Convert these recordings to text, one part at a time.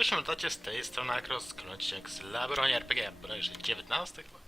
Cześć, latacie z tej strony Akros, odcinek z Labronie RPG, bodajże 19 chyba.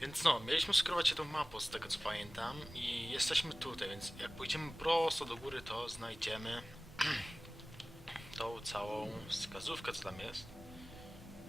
Więc no, mieliśmy skierować się tą mapą z tego co pamiętam i jesteśmy tutaj, więc jak pójdziemy prosto do góry to znajdziemy tą całą wskazówkę co tam jest,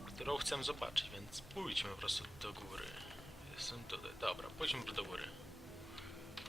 którą chcemy zobaczyć, więc pójdźmy po prostu do góry. Jestem tutaj, dobra, pójdźmy do góry.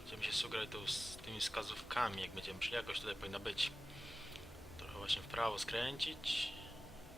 Będziemy się sugerować tą, z tymi wskazówkami, jak będziemy, jakoś tutaj powinna być właśnie w prawo skręcić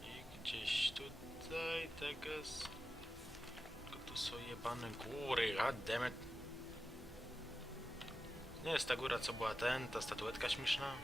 i gdzieś tutaj jest tylko tu są jebane góry, goddammit nie jest ta góra co była ten, ta statuetka śmieszna.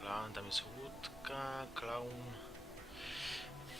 Clown, tam jest łódka, clown.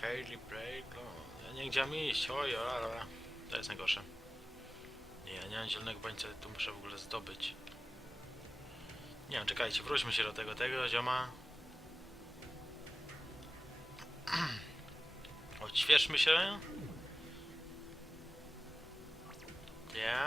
Fairy break, no, ja nie gdzie mam iść, oj, to jest najgorsze. Nie, ja nie mam zielonego bańca, tu muszę w ogóle zdobyć nie wiem, czekajcie, wróćmy się do tego, tego zioma. Odświeżmy się. Nie.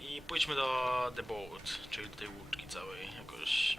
I pójdźmy do The Boat, czyli do tej łódki całej, jakoś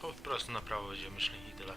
po prostu na prawo będziemy szli i tyle.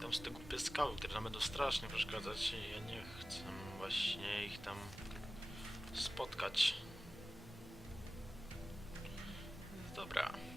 Tam są te głupie skały, które nam będą strasznie przeszkadzać i ja nie chcę właśnie ich tam spotkać. Dobra.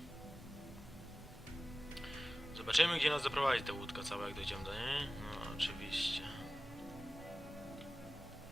Zobaczymy, gdzie nas zaprowadzi ta łódka cała, jak dojdziemy do niej. No, oczywiście.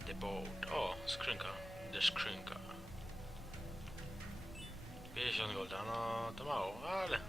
The boat. O, skrzynka. The skrzynka. 50 golda, no to mało, ale...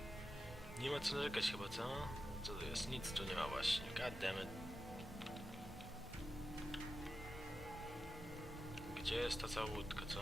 Nie ma co narzekać chyba, co? Co to jest? Nic tu nie ma właśnie. God damn it. Gdzie jest ta cała łódka, co?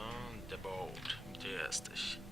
The boat. Gdzie jesteś?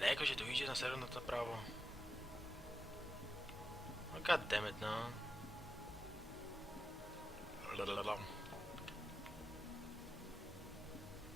Daleko się tu idzie na serio na to prawo? No god damn it, no.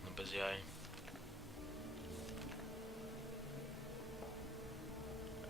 No bez jaj.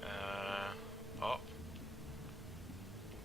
Eee, o.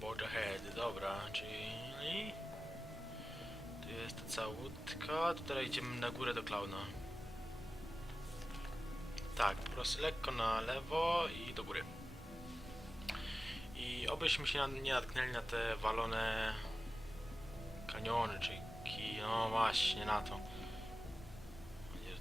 Boat ahead, dobra, czyli... Tu jest ta cała łódka, tu teraz idziemy na górę do klauna. Prostu lekko na lewo i do góry. I obyśmy się nie natknęli na te walone kaniony, czy ki... no właśnie na to.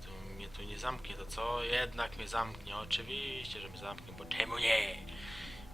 To mnie tu nie zamknie, to co? Jednak mnie zamknie, oczywiście, że mnie zamknie, bo czemu nie?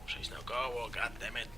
Muszę iść naokoło, goddammit.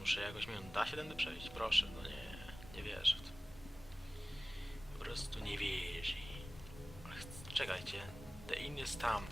Muszę jakoś mi da się tędy przejść? Proszę, no nie, nie wierzę w to. Po prostu nie wierzę. Czekajcie, The Inn jest tam.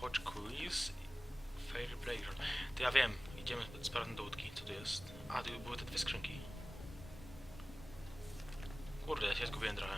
Hodge Quiz, Fair Playground. To ja wiem, idziemy sprawdzić do łódki, co tu jest. A, tu były te dwie skrzynki. Kurde, ja się zgubiłem trochę.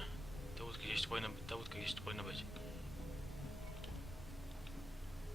Ta łódka gdzieś tu powinna, ta łódka gdzieś tu powinna być.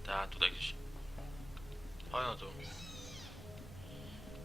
Ta, tutaj gdzieś. O, no tu.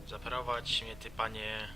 Zaparować mnie ty, panie...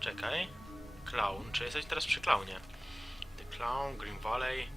Czekaj. Clown, czy jesteś teraz przy klaunie? The Clown, Green Valley,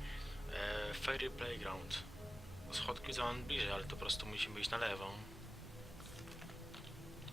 e, Fairy Playground. Schodki za bliżej, ale to po prostu musimy iść na lewo.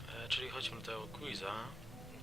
E, czyli chodźmy do tego quiza.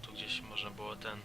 Tu gdzieś można było ten...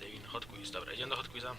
The Hot Quiz. Dobra, idziemy do Hot Quiza.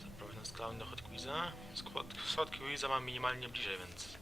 Zaprowadź nas Clown do Hot Quiza. Skład, Hot Quiza mam minimalnie bliżej, więc...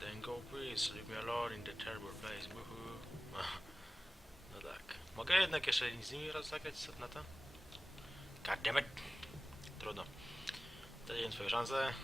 Then go quiz, leave me alone in the terrible place, woohoo. Mogę jednak jeszcze z nimi na to? Goddammit. Trudno. Daję swoje szanse.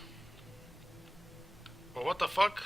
Oh, what the fuck?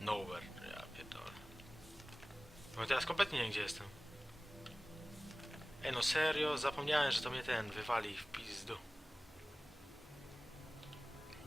Nowhere. Ja pierdolę. No teraz kompletnie nie wiem gdzie jestem. Ej no serio, zapomniałem, że to mnie ten wywali w pizdu.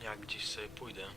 Jak gdzieś sobie pójdę.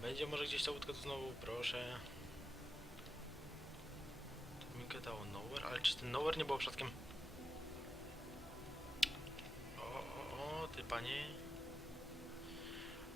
Będzie może gdzieś ta łódka tu znowu, proszę. Mi gadało nowhere, ale czy ten nowhere nie było przypadkiem... O, o, o, ty panie.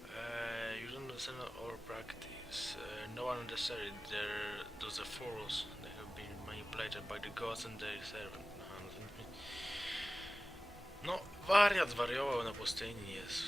Uh, you don't understand or practice. Uh, no one understands there those fools. They have been manipulated by the gods and their servant. Aha, no, wariat zwariował na pustyni, jest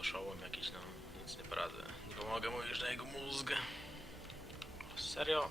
oszołom jakiś, no, nic nie poradzę. Nie pomogę mu już na jego mózg. Serio?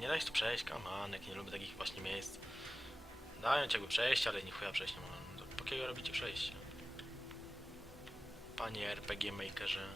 Nie da się tu przejść, on, jak nie lubię takich właśnie miejsc. Dają jakby przejść, ale nie chuja przejść nie mogą. To Po kiego robicie przejście? Panie RPG Makerze.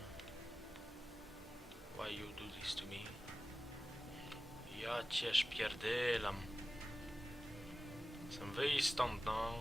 Why you do this to me? Ja cię szpierdylam. Chcę wyjść stąd, no.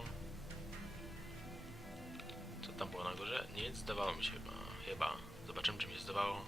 Co tam było na górze? Nic, zdawało mi się chyba. Chyba. Zobaczymy, czy mi się zdawało.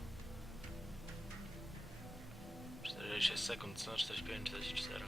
46 sekund, co? 45, 44.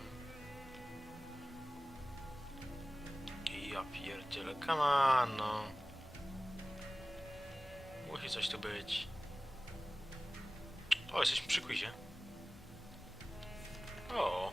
I ja pierdzielę, come on, no. Musi coś tu być. O, jesteśmy przy quizie. O.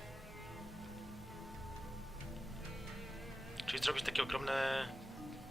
Czyli zrobić takie ogromne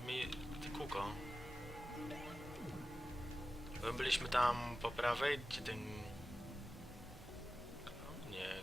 mi kółko. My byliśmy tam po prawej, gdzie ten...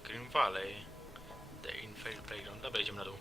No, Green Valley. The Infield Playground. Dobra, idziemy na dół.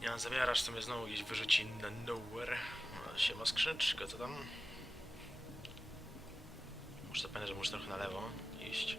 Nie mam zamiaru, aż to mnie znowu gdzieś wyrzuci na nowhere. O, Siema skrzynczka, co tam? Muszę zapamiętać, że muszę trochę na lewo iść.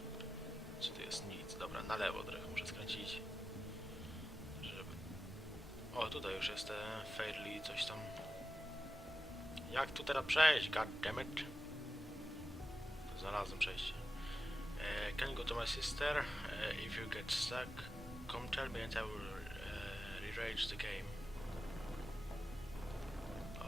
Co tu jest? Nic. Dobra, na lewo trochę muszę skręcić. Żeby... O, tutaj już jest Fairly, coś tam. Jak tu teraz przejść? God damn it. Znalazłem przejście. Uh, can you go to my sister? Uh, if you get stuck, come tell me and I will uh, rearrange the game.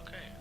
Okej.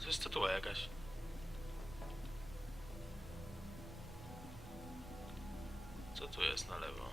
To jest statua jakaś. Co tu jest na lewo?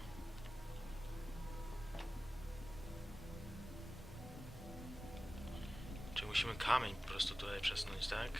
Czy musimy kamień po prostu tutaj przesunąć, tak?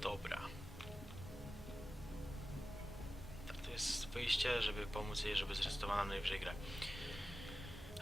Dobra. Tak, to jest wyjście, żeby pomóc jej, żeby zrestartowała najwyżej grę.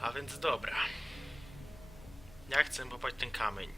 A więc dobra. Ja chcę popaść ten kamień.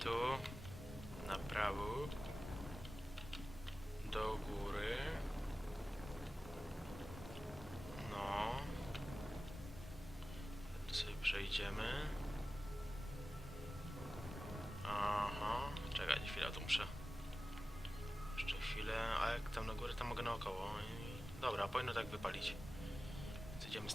Tu. Na prawo.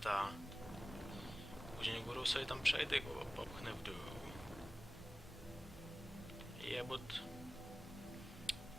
Ta... Później górą sobie tam przejdę go popchnę w dół. Jebut.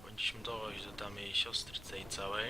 Powinniśmy dojść do tam jej siostry tej całej.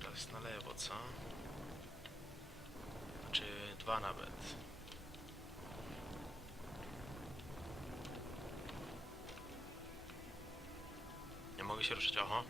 Teraz na lewo, co? Czy dwa nawet. Nie mogę się ruszyć, oho.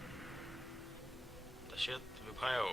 Się wypchają.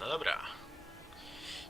No dobra.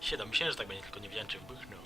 Siedem, myślałem, że tak będzie, tylko nie wiedziałem, czy wybuchnął.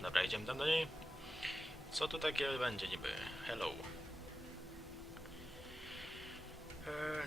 Dobra, idziemy tam do niej. Co tu takie będzie niby? Hello. Uh,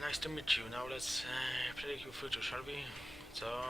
nice to meet you. Now let's uh, predict your future, shall we? Co?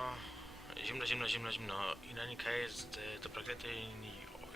Zimno, zimno, zimno, zimno. In any case, the, to practically in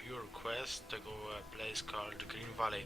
your quest to go a place called Green Valley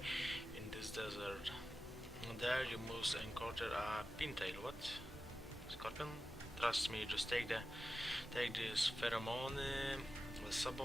in this desert. There you must encounter a pintail. What? Scorpion? Trust me, just take the take this pheromone ze sobą.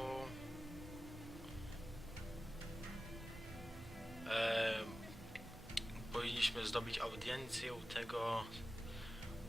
Em, powinniśmy zdobyć audiencję u tego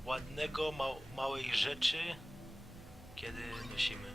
ładnego, mał, małej rzeczy, kiedy nosimy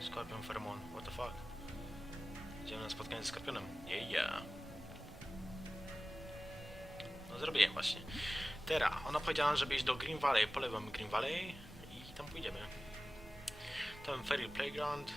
Skorpion Feromon. What the fuck? Idziemy na spotkanie ze Skorpionem. Yeah, yeah. No zrobiłem właśnie. Teraz, ona powiedziała, żeby iść do Green Valley, polewamy Green Valley i tam pójdziemy. Tam Fairy Playground.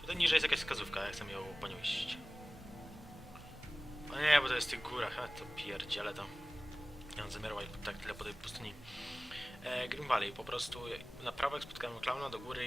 Tutaj niżej jest jakaś wskazówka, ja chcę ją po nią iść. O nie, bo to jest w tych górach, a to pierdziele to. Nie mam zamiaru iść tak tyle po tej pustyni. E, Green Valley, po prostu na prawo jak spotkamy klauna, do góry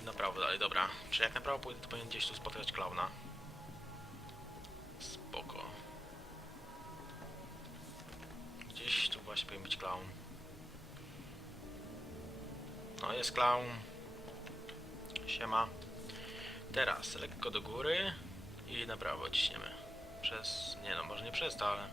i na prawo dalej, dobra. Czy jak na prawo pójdę, to powinien gdzieś tu spotkać klauna. Właśnie powinien być clown. No, jest clown. Siema. Teraz lekko do góry i na prawo ciśniemy. Przez... nie no, może nie przez to, ale...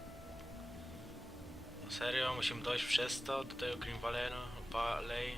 Serio? Musimy dojść przez to do tego Green Valley, no, Valley,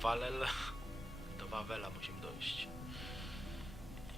Valel, do Wawela musimy dojść.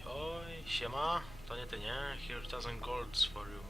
Oj, siema, to nie ty, nie? Here thousand golds for you,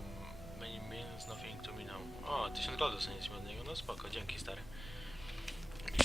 means nothing to me now. O, 1000 goldów dostaniemy od niego, no spoko, dzięki stary.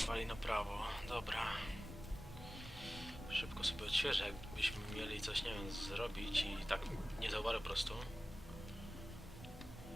Valley na prawo, dobra. Szybko sobie odświeżę, jakbyśmy mieli coś, nie wiem, zrobić i tak nie zauważy po prostu.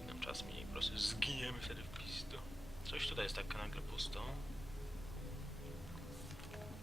I nam czas minie, po prostu zginiemy wtedy w pizdu. Coś tutaj jest tak nagle pusto.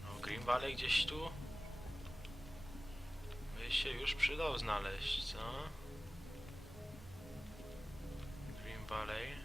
No, Green Valley gdzieś tu. By się już przydał znaleźć, co? Valley.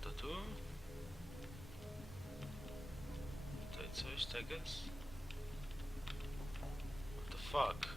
To tu? Tutaj coś tak jest? What the fuck?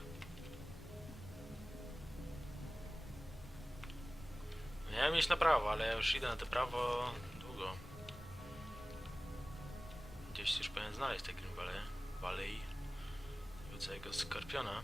Miałem iść na prawo, ale ja już idę na to prawo długo. Gdzieś już powinien znaleźć te Green Valley. Valley. Całego skorpiona.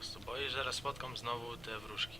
Prostu boję, że zaraz spotkam znowu te wróżki.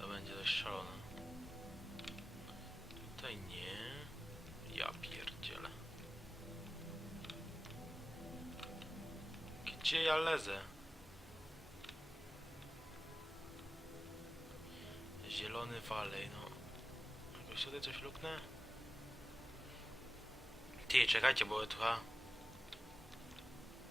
To będzie dość szalone. Tutaj nie. Ja pierdzielę. Gdzie ja lezę? Zielony Valley, no. Jakoś tutaj coś luknę? Ty, czekajcie, bo tu...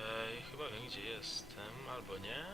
Ej, chyba wiem gdzie jestem, albo nie?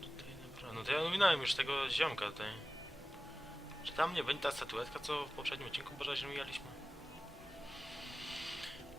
Tutaj naprawdę... No to ja minąłem już tego ziomka tutaj. Czy tam nie będzie ta statuetka, co w poprzednim odcinku bożeśmy mijaliśmy?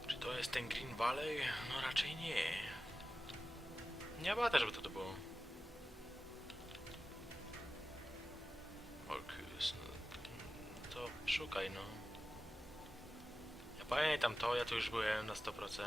Czy to jest ten Green Valley? No raczej nie. Nie bada, żeby to, to było. Orkus, no. To szukaj, no. Ja pamiętam to, ja tu już byłem na 100%.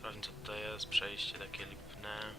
Sprawdźmy co tutaj jest, przejście takie lipne.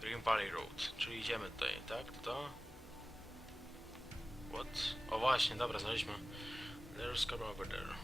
Green Valley Road, czyli idziemy tutaj, tak? To to? What? O właśnie, dobra, znaleźliśmy. There's come over there.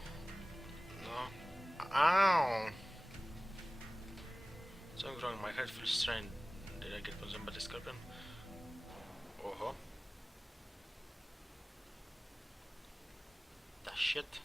No. Ow! Something wrong, my head feels strained. Did I get consumed by the scorpion? Oho. Da shit.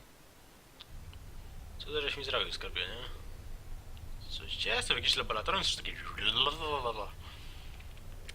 Co to żeś mi zrobił, skorpionie? Gdzie jestem? W jakimś laboratorium? Coś takiego...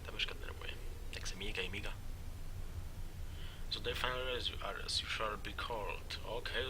Ta myszka denerwuje. Jak se miga i miga. They finally raise you, Ares. You shall be called. Okay.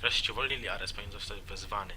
Wreszcie uwolnili Ares, powinien zostać wezwany.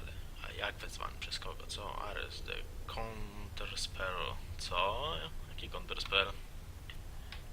Ale, a jak wezwany? Przez kogo? Co? Ares, the counter spell. Co? Jaki counter spell?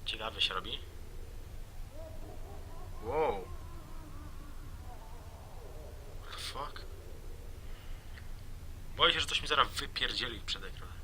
Ciekawe się robi. Wow. What the fuck? Boję się, że coś mi zaraz wypierdzieli przed ekranem.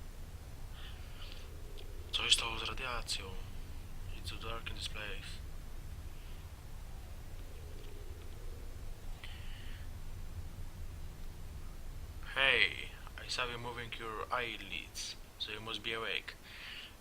Coś to z radiacją. It's so dark in this place. Hey, I saw you moving your eyelids, so you must be awake.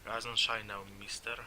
Rise and shine now, mister.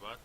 What?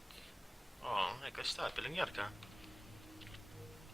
O, jakaś ta, pielęgniarka.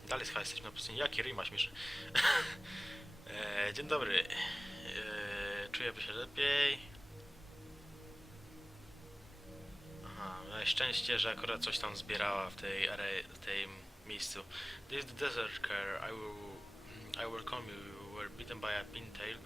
Dalej chyba jesteśmy na pustyni. Jaki ryj masz? e, dzień dobry. E, czuję się lepiej. Aha, miałeś szczęście, że akurat coś tam zbierała w tej are, w tej miejscu. This desert care. I will, I will come you. You were bitten by a pintail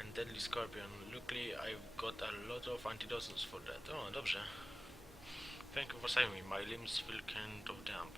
and deadly scorpion. Luckily, I've got a lot of antidotes for that. O, dobrze. Thank you for saving me. My limbs feel kind of damp.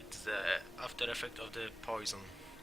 It's the after effect of the poison.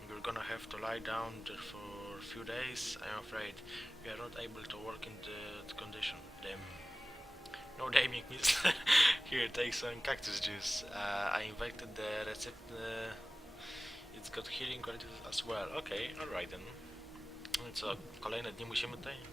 You're gonna have to lie down there for a few days, I'm afraid. We are not able to work in that condition. Damn. No damning means here take some cactus juice. Uh, I invented the recipe. Uh, it's got healing qualities as well. Okay, alright then. I co, kolejne dni musimy tutaj?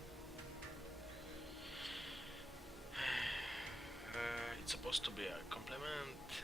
Uh, it's supposed to be a compliment.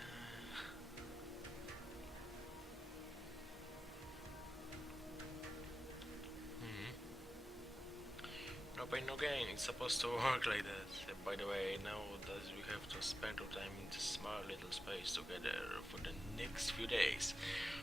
Pain, no gain. It's supposed to work like that. Uh, By the way, now that we have to spend our time in this small little space together for the next few days.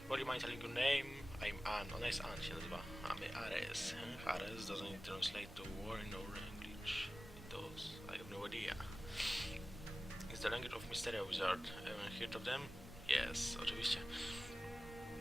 Would you mind telling your name? I'm Ann. Ona jest Ann się nazywa. A my Ares. Ares doesn't translate to war in our language. It does. I have no idea. It's the language of Mysteria Wizard. Haven't heard of them? Yes, oczywiście.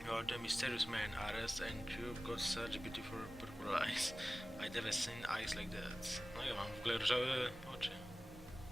You're the mysterious man, Ares, and you've got such beautiful purple eyes. I'd never seen eyes like that. No ja mam w ogóle różowe oczy.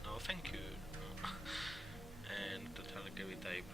No, thank you. No. And total gay type.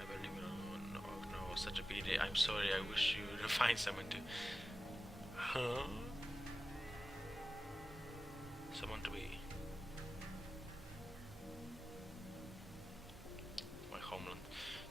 I believe no, no, no, such a pity. I'm sorry, I wish you to find someone to... Huh? Someone to be... My homeland.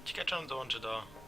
Ciekawe, czy on dołączy do...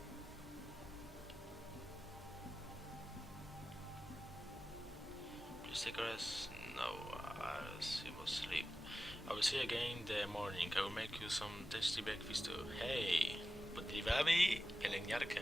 again in the morning. I will make you some tasty breakfast too. Hej, podliwamy pielęgniarkę.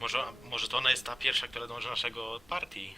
Może, może to ona jest ta pierwsza, która dąży naszego partii.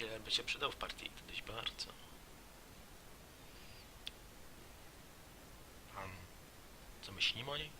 Ile by się przydał w partii? Kiedyś bardzo. Pan, co myślimy o niej?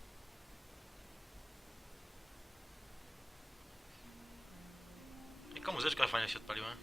Jaka muzyczka fajnie się odpaliła?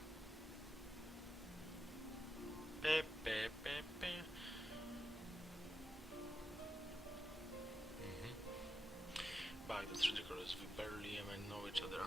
That's ridiculous. We barely even know each other.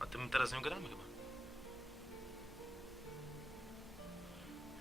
A tym teraz nie gadamy chyba.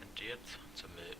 And yet, co my...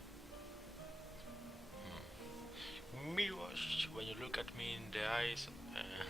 Hmm. Miłość, when you look at me in the eyes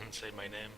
and say my name.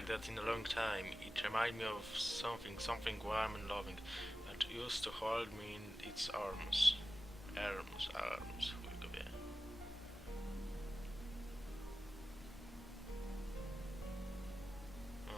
Like that in a long time. It reminded me of something, something warm and loving that used to hold me in its arms. Arms, arms, chuj go wie. No.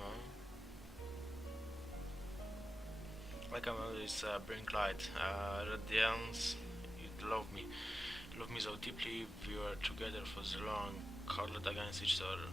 Like I'm always uh, bring light, uh, radiance, it love me. Love me so deeply, we were together for so long, cuddled against each other.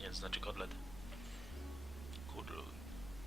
Nie, to znaczy kotlet.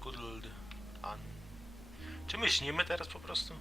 Cuddled. An. Czy my śnimy teraz po prostu?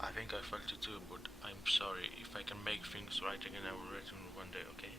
I think I felt it too, but I'm sorry. If I can make things right again, I will return one day, okay?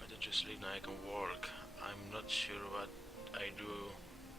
Better just leave now I can walk. I'm not sure what I do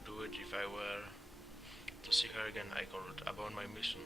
do it if I were to see her again. I could abandon my mission.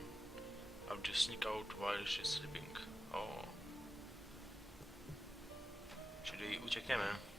I'll just sneak out while she's sleeping. Oh. Czyli uciekniemy.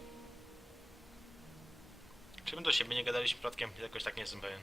Czy my do siebie nie gadaliśmy przypadkiem? Jakoś tak nie jestem pewien.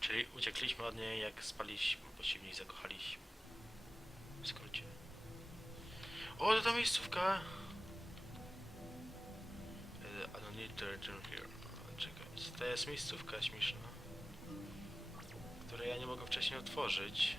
Czyli uciekliśmy od niej, jak spaliśmy, bo się w niej zakochaliśmy. W skrócie. O, to ta miejscówka! Uh, I don't need to return here. Czekaj, to jest miejscówka śmieszna. Której ja nie mogę wcześniej otworzyć.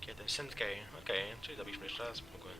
Kiedy? Send K. Okej, czyli zapiszmy jeszcze raz. Mogę...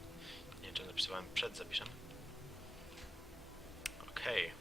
Nie wiem, czy napisałem przed zapiszem. Okej.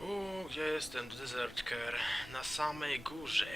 Uuu, gdzie jestem? Desert Care. Na samej górze.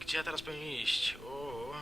Gdzie ja teraz powinien iść? Uuu.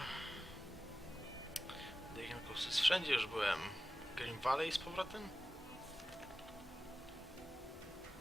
Deacon Wszędzie już byłem. Green Valley z powrotem?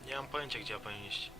Nie mam pojęcia, gdzie ja powinien iść.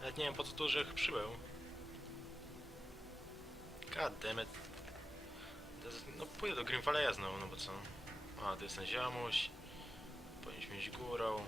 Nawet nie wiem, po co tu Rzech przybył. God damn it. No pójdę do Green znowu, no bo co? A, to jest ten ziomuś. Powinniśmy iść górą.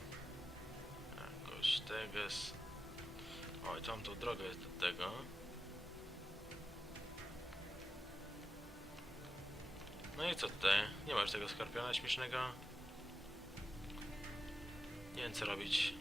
Jakoś tego jest... Oj, tam drogę jest do tego. No i co tutaj? Nie ma już tego skorpiona śmiesznego. Nie wiem co robić.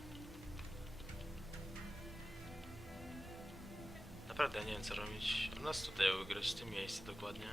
Naprawdę nie wiem co robić. U nas tutaj ugryźć w tym miejscu dokładnie.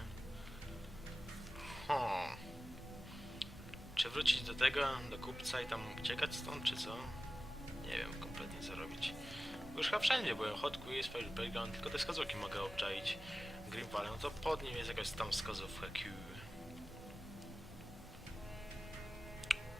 Hmm. Czy wrócić do tego, do kupca i tam uciekać stąd, czy co? Nie wiem kompletnie co robić. Już chyba wszędzie byłem, Hot Quiz, Fire Playground, tylko te wskazówki mogę obczaić. Green no to pod nim jest jakaś tam wskazówka Q.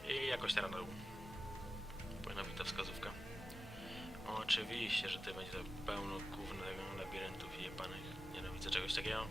I jakoś teraz na dół. nabita wskazówka. Oczywiście, że tutaj będzie to pełno głównego labiryntów i jebanych. Nienawidzę czegoś takiego.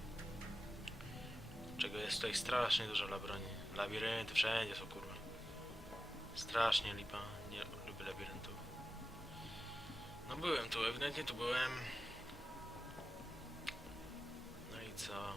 Czego jest tutaj strasznie dużo dla broni. Labirynty wszędzie są kurwa. Strasznie lipa. Nie lubię labiryntów. No byłem tu, ewidentnie tu byłem. No i co?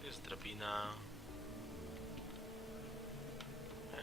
Tu jest drabina.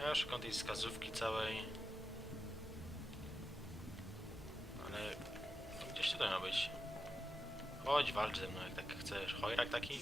Ja szukam tej wskazówki całej. Ale gdzieś tutaj ma być. Chodź, walcz ze mną jak tak chcesz. Chojrak taki?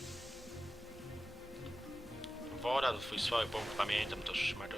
Woda to twój słaby punkt, pamiętam to szmato.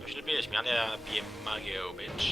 No źle mnie, ale ja piję magię, bitch.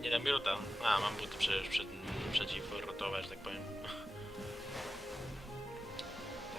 Nie dam minuta. A, mam buty przecież przed, przeciwrotowe, że tak powiem.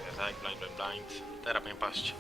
Tak tak, blind, blind, blind. Teraz powinien paść.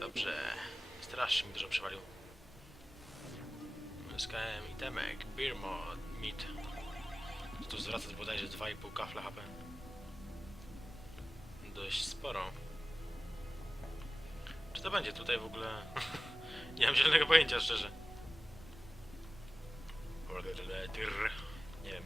Dobrze. Strasznie mi dużo przewalił. Zyskałem itemek, beer mod, meat. Tu zwracać bodajże 2,5 kafla HP. Dość sporo. Czy to będzie tutaj w ogóle? Nie mam zielonego pojęcia, szczerze. Nie wiem.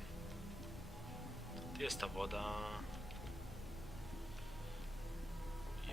Tu jest ta woda.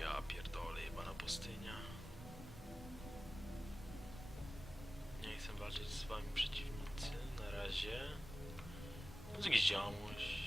Ja pierdolę, jebana pustynia. Nie chcę walczyć z wami przeciwnicy na razie. To jest jakiś.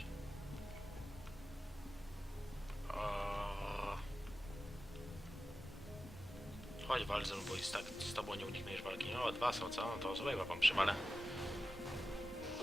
Chodź walcz mną, bo tak z tobą nie unikniesz walki. O, dwa są, co? No to złego wam przywalę.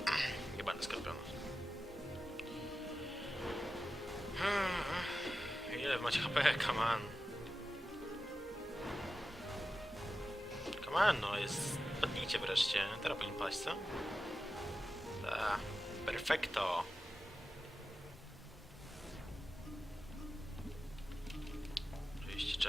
Nie będę skorpion. Ile wy macie HP? Come on. Come on, no jest... Padnijcie wreszcie. Teraz powinien paść, co? Ta. Perfekto.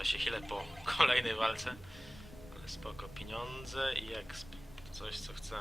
Się chwilę po kolejnej walce. Ale spoko. Pieniądze i exp. Coś, co chcę.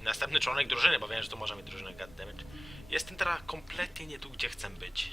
I następny członek drużyny, bo wiem, że tu może mieć drużynę goddammit. Jestem teraz kompletnie nie tu, gdzie chcę być.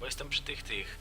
Bo jestem przy tych, tych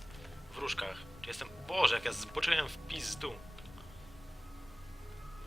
wróżkach. Czy jestem... Boże, jak ja zboczyłem w pizdu.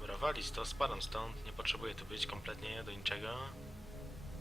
Dobra, walić to, spadam stąd. Nie potrzebuję tu być kompletnie do niczego.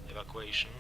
Evacuation.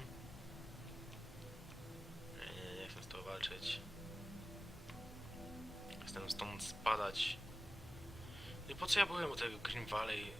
Nie, nie, nie chcę z tą walczyć. Chcę stąd spadać. No i po co ja byłem u tego Green Valley?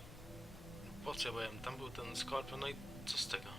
Po co ja byłem? Tam był ten Scorpion, no i co z tego?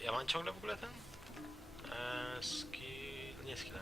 Ja mam ciągle w ogóle ten? Eee, skill... nie skill.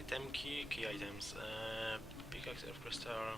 Itemki, key items. Eee, pickaxe of crystal.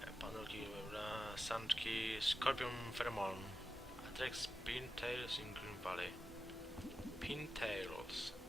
Eee, panelki, bla, sanczki, Scorpion Pheromone. Attracts pintails in Green Valley. Pintails. To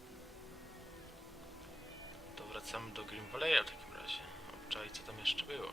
wracamy do Green Valley'a w takim razie. Obczaj, co tam jeszcze było.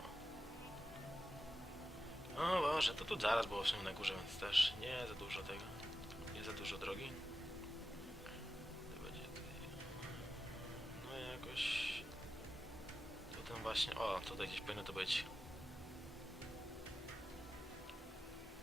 O Boże, to tu zaraz było w sumie na górze, więc też nie za dużo tego. Nie za dużo drogi. To będzie tutaj... No jakoś... Potem właśnie... O, tutaj gdzieś powinno to być.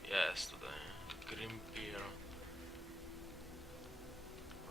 Jest tutaj. Pier.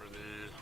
Rygl.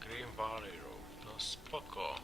Green Valley Road. No spoko.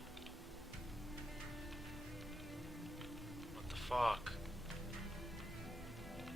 What the fuck?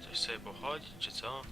Coś sobie pochodzić, czy co?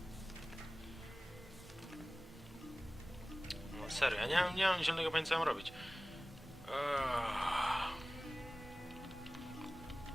No serio, ja nie mam, nie mam zielonego pojęcia co mam robić.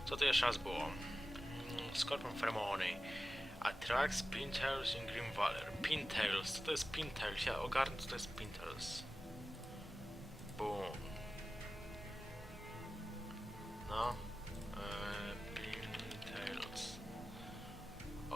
Co to jeszcze raz było? Mm, Scorpion Pheromone. Attracts Pintails in Green Valley. Pintails. Co to jest Pintails? Ja ogarnę co to jest Pintails. Boom.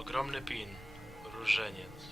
Ogromny pin. Różeniec.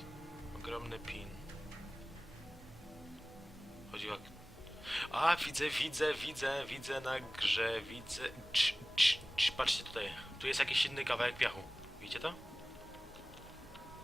Ogromny pin. Chodziło jak... A, widzę, widzę, widzę, widzę na grze, widzę... Cz, cz, cz, patrzcie tutaj. Tu jest jakiś inny kawałek piachu. Widzicie to?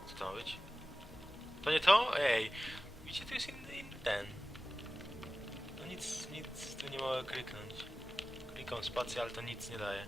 Co to ma być? To nie to? Ej! Widzicie, tu jest inny, inny ten. No nic, nic tu nie mogę kliknąć. Klikam spację, ale to nic nie daje.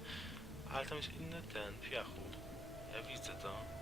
Ale tam jest inny ten, piachu. Ja widzę to.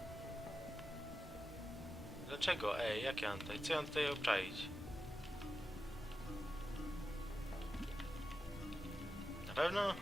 Dlaczego? Ej, jak ja mam tutaj? Co ja mam tutaj obczaić? Na pewno?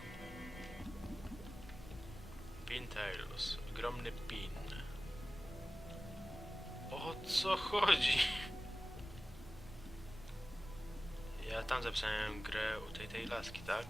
Pin Tyrus. Ogromny pin. O co chodzi? Ja tam zapisałem grę u tej, tej laski, tak?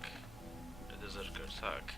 Desert Girl, tak.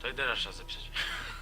To i teraz trzeba zapisać.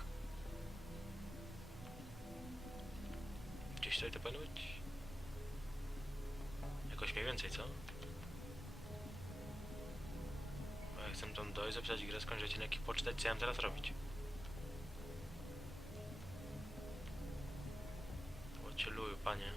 Tutaj to być? Jakoś mniej więcej, co? Bo chcę tam dojść, zapisać grę, skończyć odcinek i poczytać, co ja mam teraz robić. Ocieluju, panie.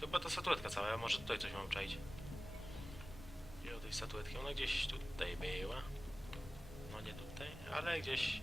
To była ta statuetka cała, ja może tutaj coś mam czaić. Gdzie o tej statuetki? Ona gdzieś tutaj była. No nie tutaj, ale gdzieś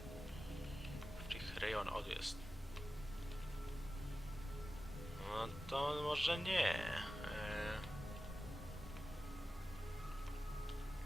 w tych rejonach. Jest. To może nie. Eee...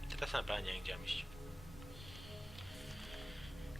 Teraz naprawdę nie wiem gdzie mam iść.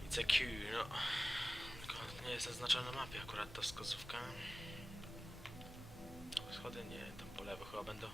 It's a Q, no. Tylko nie jest zaznaczona na mapie akurat ta wskazówka. Schody? Nie, tam po lewo chyba będą.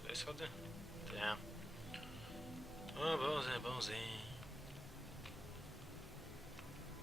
Tutaj schody? Ja. O Boże, Boże.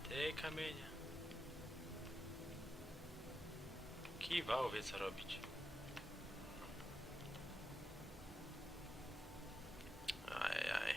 Te kamienie. Kiwał wie co robić. Ajaj.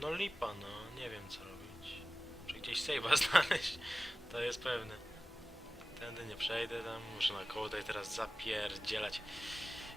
No lipa, no. Nie wiem co robić. Czy gdzieś save'a znaleźć? To jest pewne. Tędy nie przejdę tam, muszę na koło tutaj teraz zapierdzielać.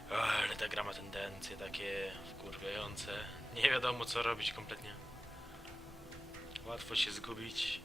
Ale ta gra ma tendencje takie wkurwiające. Nie wiadomo co robić kompletnie. Łatwo się zgubić.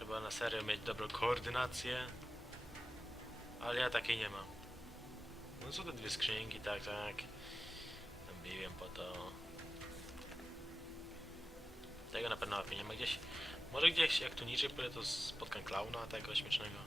Trzeba na serio mieć dobrą koordynację. Ale ja takiej nie mam. No co te dwie skrzynki, tak, tak. Biłem po to. Tego na pewno nie ma gdzieś. Może gdzieś, jak tu niżej pójdę, to spotkam klauna tego śmiesznego.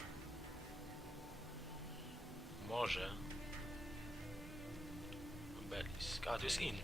Może. Obelisk. A, tu jest in.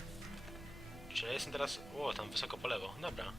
Czy ja jestem teraz... O, tam wysoko po lewo. Dobra.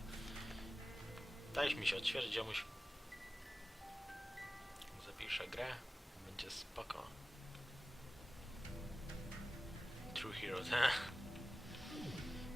Dajś mi się odświeżyć, ziomuś. Zapiszę grę. Będzie spoko. True Hero, te.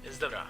Więc dobra.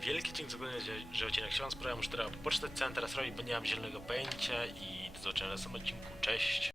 Wielki dzięki za że, że odcinek się wam spodobał. Muszę teraz poczytać co teraz robić, bo nie mam zielonego pojęcia i do zobaczenia na następnym odcinku. Cześć!